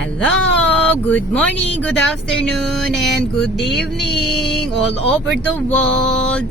Hello! Good morning, good afternoon, and good evening all over the world.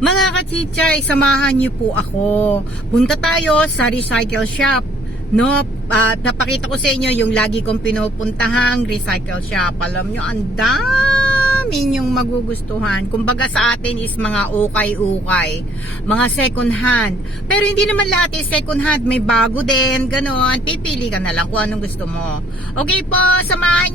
Mga kachichay, samahan niyo po ako. Punta tayo sa recycle shop. No, Ah, napakita ko sa inyo yung lagi kong pinupuntahang recycle shop. Alam nyo, ang dami yung magugustuhan. Kumbaga sa atin is mga ukay-ukay. Mga second hand. Pero hindi naman lahat is second hand. May bago din. Ganon. Pipili ka na lang kung anong gusto mo. Okay po, samahan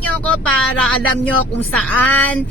nyo ko para alam nyo kung saan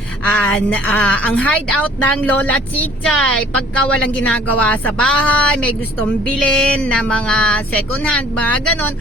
n- ah, ang hideout ng Lola Chichay. Pagka walang ginagawa sa bahay, may gustong bilhin na mga second hand, mga ganon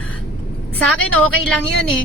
sa akin okay lang yun eh.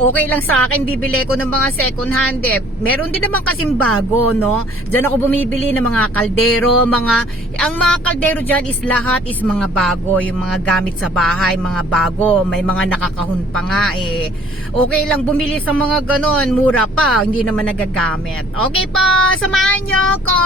Okay lang sa akin bibili ko ng mga second hand eh. Meron din naman kasing bago, no? Diyan ako bumibili ng mga kaldero, mga ang mga kaldero diyan is lahat is mga bago, yung mga gamit sa bahay, mga bago, may mga nakakahon pa nga eh. Okay lang bumili sa mga ganon, mura pa, hindi naman nagagamit. Okay pa, samahan niyo ko.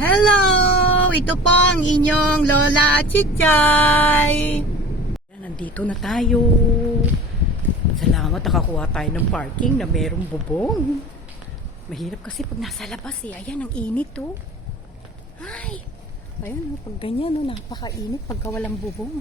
Hello! Ito po ang inyong Lola Chichay. Nandito na tayo. Salamat nakakuha tayo ng parking na merong bubong. Mahirap kasi pag nasa labas eh. Ayan, ang init oh. Ay! Ayan, oh, pag ganyan, oh, napakainit pagka walang bubong.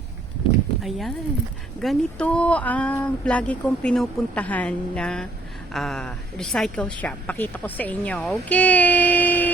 Ayan. Ganito ang lagi kong pinupuntahan na ah, recycle shop. Pakita ko sa inyo. Okay!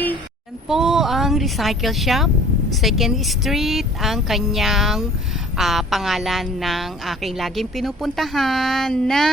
Yan po ang recycle shop. Second Street ang kanyang ah, pangalan ng aking laging pinupuntahan na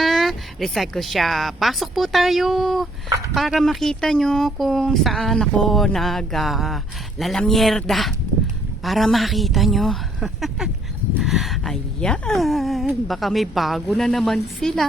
recycle shop. Pasok po tayo para makita nyo kung saan ako nag lalamyerda. Para makita nyo. Ayan. Baka may bago na naman sila.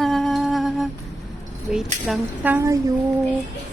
Wait lang tayo.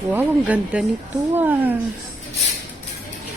Wow, ang ganda nito ah.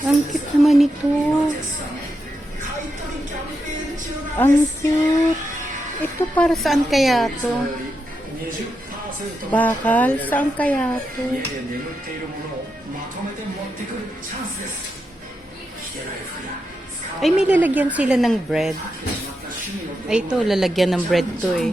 Ang cute naman ito. Ang cute. Ito para saan kaya to? Bakal? Saan kaya to? Ay, may lalagyan sila ng bread. Ay, ito, lalagyan ng bread to eh.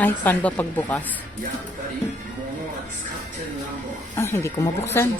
Ay, pan ba pagbukas? Ah, hindi ko mabuksan.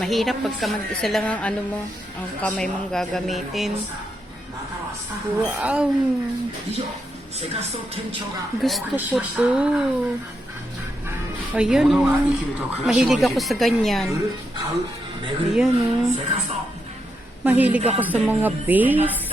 Mahirap pagka mag-isa lang ang ano mo, ang kamay mong gagamitin. Wow! Gusto ko to. Ayan o. Mahilig ako sa ganyan. Ayan o. Mahilig ako sa mga base.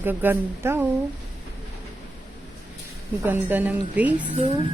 Gaganda o. Oh. Ganda ng base o.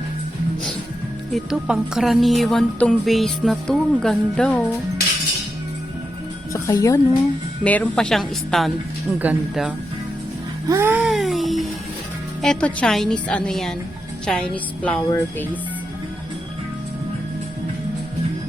Ito, pangkaraniwan tong base na to. Ang ganda oh. Saka yan oh. Meron pa siyang stand. Ang ganda. Ay! Eto Chinese ano yan? Chinese flower vase.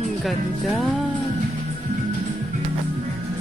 Ang ganda.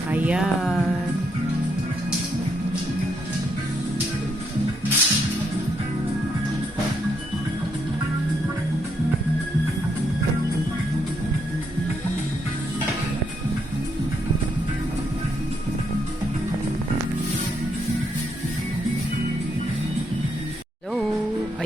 Ayan.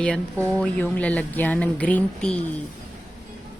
Ayan po yung lalagyan ng green tea.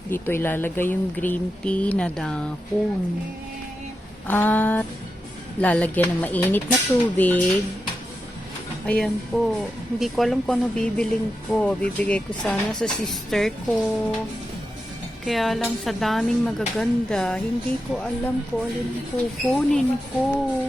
Dito ilalagay yung green tea na dahon. At lalagyan ng mainit na tubig. Ayan po. Hindi ko alam kung ano bibiling ko. Bibigay ko sana sa sister ko. Kaya lang sa daming magaganda, hindi ko alam kung alin kukunin ko.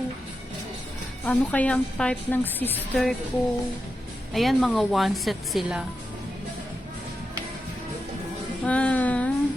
Ano kaya ang type ng sister ko? Ayan, mga one set sila. Ah,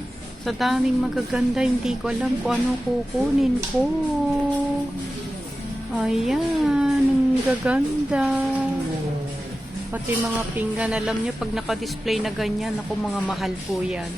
sa daming magaganda, hindi ko alam kung ano kukunin ko. Ayan, ang gaganda. Pati mga pinggan, alam nyo, pag naka-display na ganyan, ako mga mahal po yan.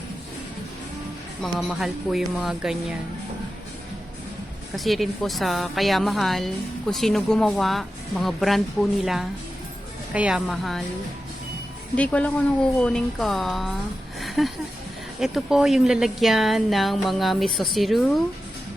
Mga mahal po yung mga ganyan. Kasi rin po sa kaya mahal, kung sino gumawa, mga brand po nila, kaya mahal. Hindi ko alam kung kukunin ka. Ito po yung lalagyan ng mga misosiru.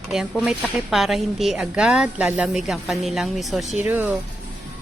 Ayan po may takip para hindi agad lalamig ang kanilang misosiru.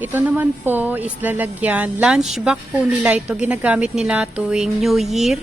Ito naman po is lalagyan. Lunch bag po nila ito. Ginagamit nila tuwing New Year.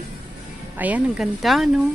Ayan, ang ganda, no?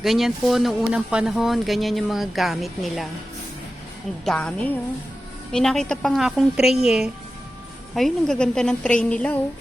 Ganyan po noong unang panahon. Ganyan yung mga gamit nila. Ang dami, oh. May nakita pa nga akong tray, eh. Ayun, ang gaganda ng tray nila, oh.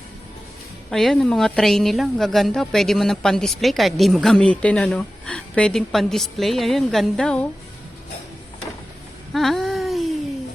Ayan, ang mga tray nila. Ang gaganda. Pwede mo ng pan-display kahit di mo gamitin, ano. Pwedeng pan-display. Ayan, ganda, oh. Ay.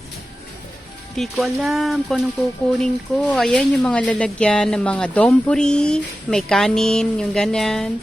Di ko alam kung anong kukunin ko. Ayan yung mga lalagyan ng mga donburi. May kanin, yung ganyan.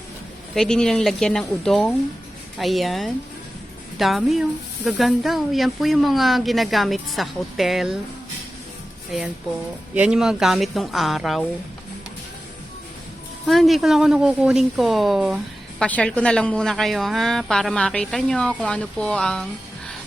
Pwede nilang lagyan ng udong. Ayan. Dami oh. Gaganda oh. Yan po yung mga ginagamit sa hotel. Ayan po. Yan yung mga gamit ng araw. Ah, hindi ko lang kung ano kukunin ko. Pasyal ko na lang muna kayo ha. Para makita nyo kung ano po ang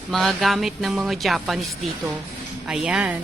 mga gamit ng mga Japanese dito. Ayan.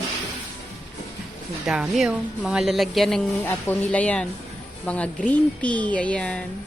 Ang dami oh. Mga lalagyan ng apo nila yan. Mga green tea. Ayan.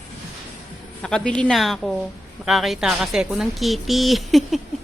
Nakabili na ako. Makakita kasi ako ng kitty.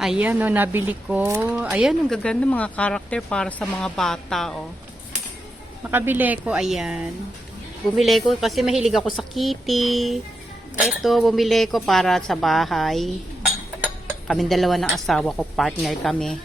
Ayan oh, nabili ko. Ayan, ang gaganda mga karakter para sa mga bata oh. Nakabili ko, ayan. Bumili ko kasi mahilig ako sa kitty. Ito, bumili ko para sa bahay. Kaming dalawa ng asawa ko, partner kami.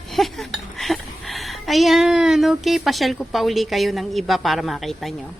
Ayan, okay. Pasyal ko pa uli kayo ng iba para makita nyo.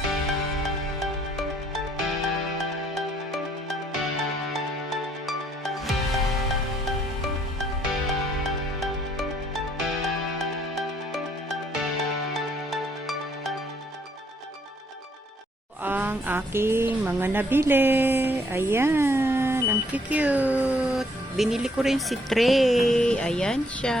Aking mga nabili. Ayan, ang cute. Binili ko rin si Trey. Ayan siya.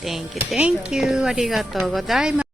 Thank you, thank you. Arigato godaimasu.